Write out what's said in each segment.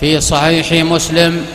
في صحيح مسلم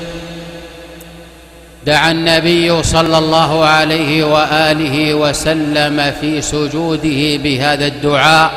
دعا النبي صلى الله عليه وآله وسلم في سجوده بهذا الدعاء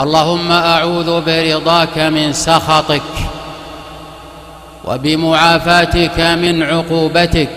اللهم أعوذ برضاك من سخطك وبمعافاتك من عقوبتك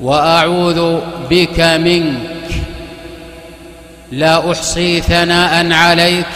وأعوذ بك منك. لا أحصي ثناء عليك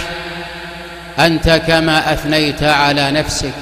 أنت كما أثنيت على نفسك.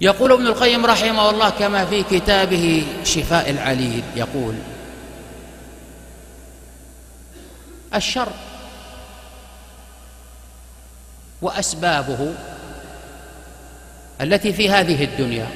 يقول ابن القيم رحمه الله كما في كتابه شفاء العليل يقول الشر وأسبابه التي في هذه الدنيا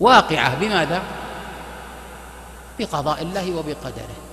واقعة. بماذا؟ بقضاء الله وبقدره.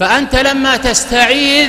فأنت لما تستعيذ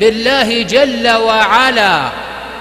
بالله جل وعلا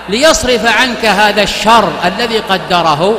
ليصرف عنك هذا الشر الذي قدره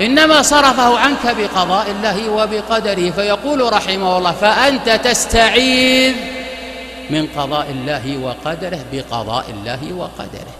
إنما صرفه عنك بقضاء الله وبقدره. فيقول رحمه الله فأنت تستعيذ من قضاء الله وقدره بقضاء الله وقدره.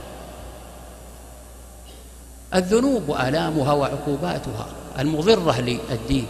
الذنوب والامها وعقوباتها المضرة للدين.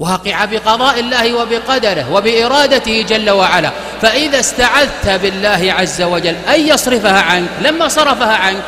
واقعه بقضاء الله وبقدره وبإرادته جل وعلا. فإذا استعذت بالله عز وجل ان يصرفها عنك؟ لما صرفها عنك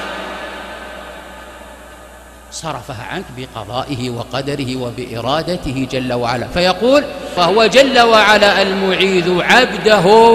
صرفها عنك بقضائه وقدره وبإرادته جل وعلا. فيقول فهو جل وعلا المعيذ عبده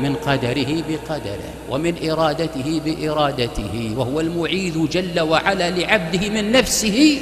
من قدره بقدره ومن إرادته بإرادته وهو المعيذ جل وعلا لعبده من نفسه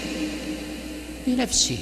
بنفسه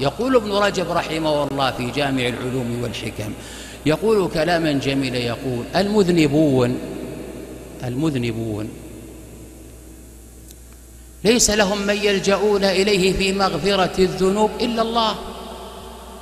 يقول ابن رجب رحمه الله في جامع العلوم والحكم يقول كلاما جميلا يقول المذنبون المذنبون ليس لهم من يلجؤون إليه في مغفرة الذنوب إلا الله.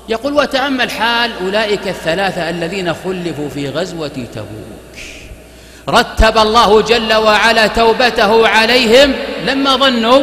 يقول وتأمل حال أولئك الثلاثة الذين خلفوا في غزوة تبوك. رتب الله جل وعلا توبته عليهم لما ظنوا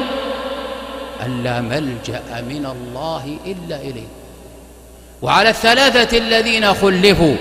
أن لا ملجأ من الله إلا إليه. وعلى الثلاثة الذين خلفوا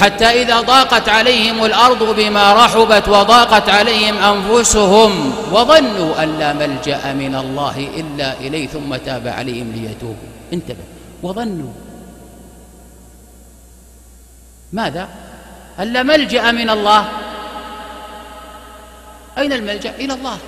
حتى إذا ضاقت عليهم الأرض بما رحبت وضاقت عليهم أنفسهم وظنوا أن لا ملجأ من الله إلا إليه ثم تاب عليهم ليتوبوا. انتبه. وظنوا. ماذا؟ أن لا ملجأ من الله. أين الملجأ؟ إلى الله.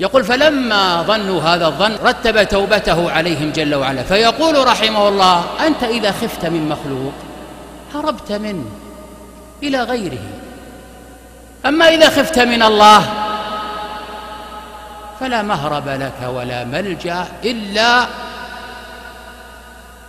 يقول فلما ظنوا هذا الظن رتب توبته عليهم جل وعلا. فيقول رحمه الله أنت إذا خفت من مخلوق هربت منه إلى غيره. أما إذا خفت من الله فلا مهرب لك ولا ملجأ إلا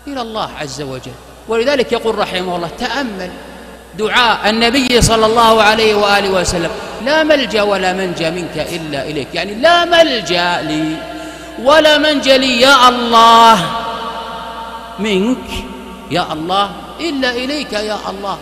إلى الله عز وجل. ولذلك يقول رحمه الله تأمل دعاء النبي صلى الله عليه وآله وسلم. لا ملجأ ولا منجأ منك إلا إليك. يعني لا ملجأ لي ولا منجأ لي يا الله منك يا الله إلا إليك يا الله.